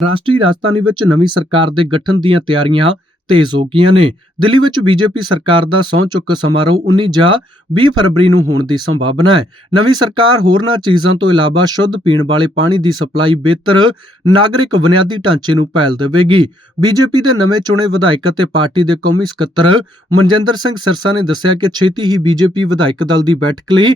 ਰਾਸ਼ਟਰੀ ਰਾਜਧਾਨੀ ਵਿੱਚ ਨਵੀਂ ਸਰਕਾਰ ਦੇ ਗਠਨ ਦੀਆਂ ਤਿਆਰੀਆਂ ਤੇਜ਼ ਹੋ ਗਈਆਂ ਨੇ। ਦਿੱਲੀ ਵਿੱਚ ਬੀਜੇਪੀ ਸਰਕਾਰ ਦਾ ਸਹੁੰ ਚੁੱਕ ਸਮਾਰੋਹ 19 ਜਾਂ 20 ਫਰਵਰੀ ਨੂੰ ਹੋਣ ਦੀ ਸੰਭਾਵਨਾ ਹੈ। ਨਵੀਂ ਸਰਕਾਰ ਹੋਰਨਾਂ ਚੀਜ਼ਾਂ ਤੋਂ ਇਲਾਵਾ ਸ਼ੁੱਧ ਪੀਣ ਵਾਲੇ ਪਾਣੀ ਦੀ ਸਪਲਾਈ ਬਿਹਤਰ, ਨਾਗਰਿਕ ਬੁਨਿਆਦੀ ਢਾਂਚੇ ਨੂੰ ਪਹਿਲ ਦੇਵੇਗੀ। ਬੀਜੇਪੀ ਦੇ ਨਵੇਂ ਚੁਣੇ ਵਿਧਾਇਕ ਅਤੇ ਪਾਰਟੀ ਦੇ ਕੌਮੀ ਸਕੱਤਰ ਮਨਜਿੰਦਰ ਸਿੰਘ ਸਿਰਸਾ ਨੇ ਦੱਸਿਆ ਕਿ ਛੇਤੀ ਹੀ ਬੀਜੇਪੀ ਵਿਧਾਇਕ ਦਲ ਦੀ ਬੈਠਕ ਲਈ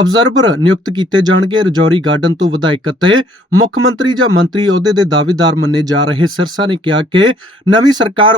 ਅਬਜ਼ਰਵਰ ਨਿਯੁਕਤ ਕੀਤੇ ਜਾਣਗੇ। ਰਜੌਰੀ ਗਾਰਡਨ ਤੋਂ ਵਿਧਾਇਕ ਅਤੇ ਮੁੱਖ ਮੰਤਰੀ ਜਾਂ ਮੰਤਰੀ ਅਹੁਦੇ ਦੇ ਦਾਅਵੇਦਾਰ ਮੰਨੇ ਜਾ ਰਹੇ। ਸਿਰਸਾ ਨੇ ਕਿਹਾ ਕਿ ਨਵੀਂ ਸਰਕਾਰ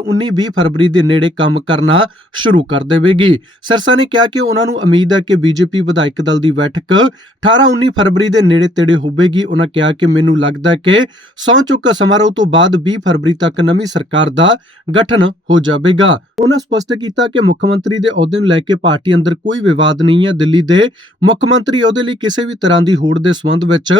19-20 ਫਰਵਰੀ ਦੇ ਨੇੜੇ ਕੰਮ ਕਰਨਾ ਸ਼ੁਰੂ ਕਰ ਦੇਵੇਗੀ। ਸਿਰਸਾ ਨੇ ਕਿਹਾ ਕਿ ਉਹਨਾਂ ਨੂੰ ਉਮੀਦ ਹੈ ਕਿ ਬੀਜੇਪੀ ਵਿਧਾਇਕ ਦਲ ਦੀ ਬੈਠਕ 18-19 ਫਰਵਰੀ ਦੇ ਨੇੜੇ ਤੇੜੇ ਹੋਵੇਗੀ। ਉਹਨਾਂ ਕਿਹਾ ਕਿ ਮੈਨੂੰ ਲੱਗਦਾ ਹੈ ਕਿ ਸਹੁੰ ਚੁੱਕ ਸਮਾਰੋਹ ਤੋਂ ਬਾਅਦ 20 ਫਰਵਰੀ ਤੱਕ ਨਵੀਂ ਸਰਕਾਰ ਦਾ ਗਠਨ ਹੋ ਜਾਵੇਗਾ। ਉਹਨਾਂ ਸਪਸ਼ਟ ਕੀਤਾ ਕਿ ਮੁੱਖ ਮੰਤਰੀ ਦੇ ਅਹੁਦੇ ਨੂੰ ਲੈ ਕੇ ਪਾਰਟੀ ਅੰਦਰ ਕੋਈ ਵਿਵਾਦ ਨਹੀਂ ਹੈ। ਦਿੱਲੀ ਦੇ ਮੁੱਖ ਮੰਤਰੀ ਅਹੁਦੇ ਲਈ ਕਿਸੇ ਵੀ ਤਰ੍ਹਾਂ ਦੀ ਹੋੜ ਦੇ ਸੰਬੰਧ ਵਿੱਚ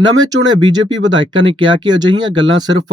ਨਵੇਂ ਚੁਣੇ ਬੀਜੇਪੀ ਵਿਧਾਇਕਾਂ ਨੇ ਕਿਹਾ ਕਿ ਅਜਿਹੀਆਂ ਗੱਲਾਂ ਸਿਰਫ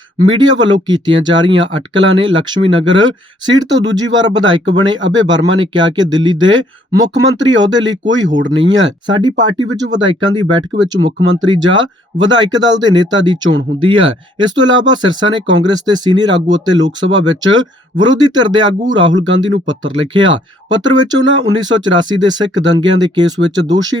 ਮੀਡੀਆ ਵੱਲੋਂ ਕੀਤੀਆਂ ਜਾ ਰਹੀਆਂ। ਅਟਕਲਾਂ ਨੇ ਲక్ష్ਮੀ ਨਗਰ, ਸੀਟ ਤੋਂ ਦੂਜੀ ਵਾਰ ਵਿਧਾਇਕ ਬਣੇ ਅਬੇ ਵਰਮਾ ਨੇ ਕਿਹਾ ਕਿ ਦਿੱਲੀ ਦੇ ਮੁੱਖ ਮੰਤਰੀ ਅਹੁਦੇ ਲਈ ਕੋਈ ਹੋੜ ਨਹੀਂ ਹੈ। ਸਾਡੀ ਪਾਰਟੀ ਵਿੱਚ ਵਿਧਾਇਕਾਂ ਦੀ ਬੈਠਕ ਵਿੱਚ ਮੁੱਖ ਮੰਤਰੀ ਜਾਂ ਵਿਧਾਇਕ ਦਲ ਦੇ ਨੇਤਾ ਦੀ ਚੋਣ ਹੁੰਦੀ ਹੈ। ਇਸ ਤੋਂ ਇਲਾਵਾ ਸਿਰਸਾ ਨੇ ਕਾਂਗਰਸ ਦੇ ਸੀਨੀਅਰ ਆਗੂ ਅਤੇ ਲੋਕ ਸਭਾ ਵਿੱਚ ਵਿਰੋਧੀ ਧਿਰ ਦੇ ਆਗੂ ਰਾਹੁਲ ਗਾਂਧੀ ਨੂੰ ਪੱਤਰ ਲਿਖਿਆ। ਪੱਤਰ ਵਿੱਚ ਉਹਨਾਂ 1984 ਦੇ ਸਿੱਖ ਦੰਗਿਆਂ ਦੇ ਕੇਸ ਵਿੱਚ ਦੋਸ਼ੀ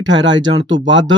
ਠਹਿਰਾਏ ਜਾਣ ਤੋਂ ਬਾਅਦ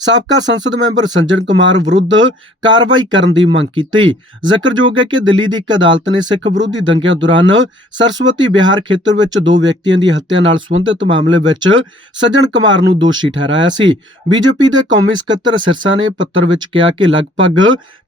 ਸਾਬਕਾ ਸੰਸਦ ਮੈਂਬਰ ਸੰਜਨ ਕੁਮਾਰ ਵਿਰੁੱਧ ਕਾਰਵਾਈ ਕਰਨ ਦੀ ਮੰਗ ਕੀਤੀ। ਜ਼ਿਕਰਯੋਗ ਹੈ ਕਿ ਦਿੱਲੀ ਦੀ ਇੱਕ ਅਦਾਲਤ ਨੇ ਸਿੱਖ ਵਿਰੋਧੀ ਦੰਗਿਆਂ ਦੌਰਾਨ ਸਰਸਵਤੀ ਬਿਹਾਰ ਖੇਤਰ ਵਿੱਚ ਦੋ ਵਿਅਕਤੀਆਂ ਦੀ ਹੱਤਿਆ ਨਾਲ ਸੰਬੰਧਿਤ ਮਾਮਲੇ ਵਿੱਚ ਸੱਜਣ ਕੁਮਾਰ ਨੂੰ ਦੋਸ਼ੀ ਠਹਿਰਾਇਆ ਸੀ। ਬੀਜੇਪੀ ਦੇ ਕੌਮੀ ਸਕੱਤਰ ਸਿਰਸਾ ਨੇ ਪੱਤਰ ਵਿੱਚ ਕਿਹਾ ਕਿ ਲਗਭਗ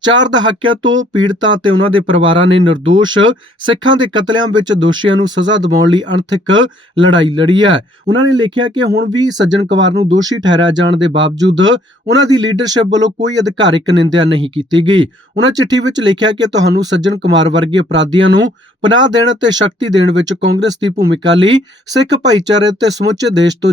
4 ਦਹਾਕਿਆਂ ਤੋਂ ਪੀੜਤਾਂ ਤੇ ਉਹਨਾਂ ਦੇ ਪਰਿਵਾਰਾਂ ਨੇ ਨਿਰਦੋਸ਼ ਸਿੱਖਾਂ ਦੇ ਕਤਲੇਆਮ ਵਿੱਚ ਦੋਸ਼ੀਆਂ ਨੂੰ ਸਜ਼ਾ ਦਿਵਾਉਣ ਲਈ ਅਣਥਿਕ ਲੜਾਈ ਲੜੀ ਹੈ। ਉਹਨਾਂ ਨੇ ਲਿਖਿਆ ਕਿ ਹੁਣ ਵੀ ਸੱਜਣ ਕੁਮਾਰ ਨੂੰ ਦੋਸ਼ੀ ਠਹਿਰਾਇਆ ਜਾਣ ਦੇ ਬਾਵਜੂਦ ਉਹਨਾਂ ਦੀ ਲੀਡਰਸ਼ਿਪ ਵੱਲੋਂ ਕੋਈ ਅਧਿਕਾਰਿਕ ਨਿੰਦਿਆ ਨਹੀਂ ਕੀਤੀ ਗਈ। ਉਹਨਾਂ ਚਿੱਠੀ ਵਿੱਚ ਲਿਖਿਆ ਕਿ ਤੁਹਾਨੂੰ ਸੱਜਣ ਕੁਮਾਰ ਵਰਗੇ ਅਪਰਾਧੀਆਂ ਨੂੰ ਪਨਾਹ ਦੇਣ ਅਤੇ ਸ਼ਕਤੀ ਦੇਣ ਵਿੱਚ ਕਾਂਗਰਸ ਦੀ ਭੂਮਿਕਾ ਲਈ ਸਿੱਖ ਭਾਈਚਾਰੇ ਤੇ ਸਮੁੱਚੇ ਦੇਸ਼ ਤੋਂ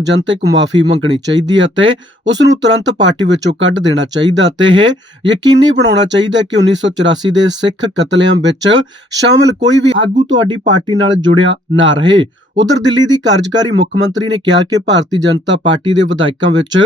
ਜਨਤਕ ਮਾਫੀ ਮੰਗਣੀ ਚਾਹੀਦੀ ਹੈ ਅਤੇ ਉਸ ਨੂੰ ਤੁਰੰਤ ਪਾਰਟੀ ਵਿੱਚੋਂ ਕੱਢ ਦੇਣਾ ਚਾਹੀਦਾ ਅਤੇ ਇਹ ਯਕੀਨੀ ਬਣਾਉਣਾ ਚਾਹੀਦਾ ਕਿ 1984 ਦੇ ਸਿੱਖ ਕਤਲੇਆਮ ਵਿੱਚ ਸ਼ਾਮਲ ਕੋਈ ਵੀ ਆਗੂ ਤੁਹਾਡੀ ਪਾਰਟੀ ਨਾਲ ਜੁੜਿਆ ਨਾ ਰਹੇ। ਉਧਰ ਦਿੱਲੀ ਦੀ ਕਾਰਜਕਾਰੀ ਮੁੱਖ ਮੰਤਰੀ ਨੇ ਕਿਹਾ ਕਿ ਭਾਰਤੀ ਜਨਤਾ ਪਾਰਟੀ ਦੇ ਵਿਧਾਇਕਾਂ ਵਿੱਚ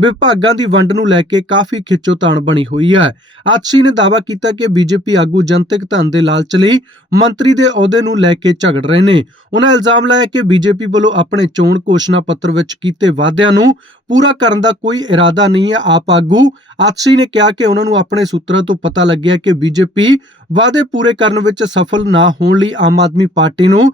ਵਿਭਾਗਾਂ ਦੀ ਵੰਡ ਨੂੰ ਲੈ ਕੇ ਕਾਫੀ ਖਿੱਚੋਤਾਣ ਬਣੀ ਹੋਈ ਹੈ। ਆਤਸ਼ੀ ਨੇ ਦਾਅਵਾ ਕੀਤਾ ਕਿ ਬੀਜੇਪੀ ਆਗੂ ਜਨਤਕ ਧਨ ਦੇ ਲਾਲਚ ਲਈ ਮੰਤਰੀ ਦੇ ਅਹੁਦੇ ਨੂੰ ਲੈ ਕੇ ਝਗੜ ਰਹੇ ਨੇ। ਉਹਨਾਂ ਇਲਜ਼ਾਮ ਲਾਇਆ ਕਿ ਬੀਜੇਪੀ ਵੱਲੋਂ ਆਪਣੇ ਚੋਣ ਘੋਸ਼ਣਾ ਪੱਤਰ ਵਿੱਚ ਕੀਤੇ ਵਾਅਦਿਆਂ ਨੂੰ ਪੂਰਾ ਕਰਨ ਦਾ ਕੋਈ ਇਰਾਦਾ ਨਹੀਂ ਹੈ। ਆਪ ਆਗੂ ਆਤਸ਼ੀ ਨੇ ਕਿਹਾ ਕਿ ਉਹਨਾਂ ਨੂੰ ਆਪਣੇ ਸੂਤਰਾਂ ਤੋਂ ਪਤਾ ਲੱਗਿਆ ਕਿ ਬੀਜੇਪੀ ਵਾਅਦੇ ਪੂਰੇ ਕਰਨ ਵਿੱਚ ਸਫਲ ਨਾ ਹੋਣ ਲਈ ਆਮ ਆਦਮੀ ਪਾਰਟੀ ਨੂੰ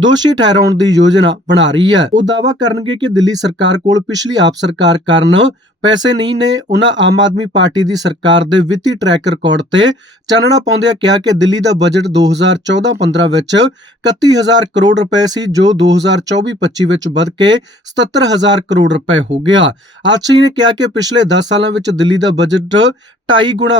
ਦੋਸ਼ੀ ਠਹਿਰਾਉਣ ਦੀ ਯੋਜਨਾ ਬਣਾ ਰਹੀ ਹੈ। ਉਹ ਦਾਅਵਾ ਕਰਨਗੇ ਕਿ ਦਿੱਲੀ ਸਰਕਾਰ ਕੋਲ ਪਿਛਲੀ ਆਪ ਸਰਕਾਰ ਕਾਰਨ ਪੈਸੇ ਨਹੀਂ ਨੇ, ਉਹਨਾਂ ਆਮ ਆਦਮੀ ਪਾਰਟੀ ਦੀ ਸਰਕਾਰ ਦੇ ਵਿੱਤੀ ਟਰੈਕ ਰਿਕਾਰਡ ਤੇ ਚਾਨਣਾ ਪਾਉਂਦਿਆਂ ਕਿਹਾ ਕਿ ਦਿੱਲੀ ਦਾ ਬਜਟ 2014-15 ਵਿੱਚ 31000 ਕਰੋੜ ਰੁਪਏ ਸੀ, ਜੋ 2024-25 ਵਿੱਚ ਵੱਧ ਕੇ 77000 ਕਰੋੜ ਰੁਪਏ ਹੋ ਗਿਆ। ਆਚੀ ਨੇ ਕਿਹਾ ਕਿ ਪਿਛਲੇ 10 ਸਾਲਾਂ ਵਿੱਚ ਦਿੱਲੀ ਦਾ ਬਜਟ 2.5 ਗੁਣਾ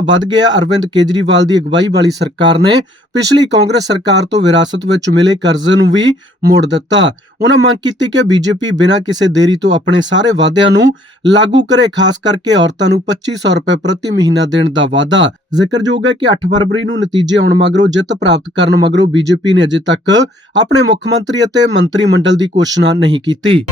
ਵੱਧ ਗਿਆ। ਅਰਵਿੰਦ ਕੇਜਰੀਵਾਲ ਦੀ ਅਗਵਾਈ ਵਾਲੀ ਸਰਕਾਰ ਨੇ ਪਿਛਲੀ ਕਾਂਗਰਸ ਸਰਕਾਰ ਤੋਂ ਵਿਰਾਸਤ ਵਿੱਚ ਮਿਲੇ ਕਰਜ਼ੇ ਨੂੰ ਵੀ ਮੋੜ ਦਿੱਤਾ। ਉਹਨਾਂ ਮੰਗ ਕੀਤੀ ਕਿ ਬੀਜੇਪੀ ਬਿਨਾਂ ਕਿਸੇ ਦੇਰੀ ਤੋਂ ਆਪਣੇ ਸਾਰੇ ਵਾਅਦਿਆਂ ਨੂੰ ਲਾਗੂ ਕਰੇ। ਖਾਸ ਕਰਕੇ ਔਰਤਾਂ ਨੂੰ 2500 ਰੁਪਏ ਪ੍ਰਤੀ ਮਹੀਨਾ ਦੇਣ ਦਾ ਵਾਅਦਾ। ਜ਼ਿਕਰਯੋਗ ਹੈ ਕਿ 8 ਫਰਵਰੀ ਨੂੰ ਨਤੀਜੇ ਆਉਣ ਮਗਰੋਂ ਜਿੱਤ ਪ੍ਰਾਪਤ ਕਰਨ ਮਗਰੋਂ ਬੀਜੇਪੀ ਨੇ ਅਜੇ ਤੱਕ ਆਪਣੇ ਮੁੱਖ ਮੰਤਰੀ ਅਤੇ ਮੰਤਰੀ ਮੰਡਲ ਦੀ ਘੋਸ਼ਣਾ ਨਹੀਂ ਕੀਤੀ।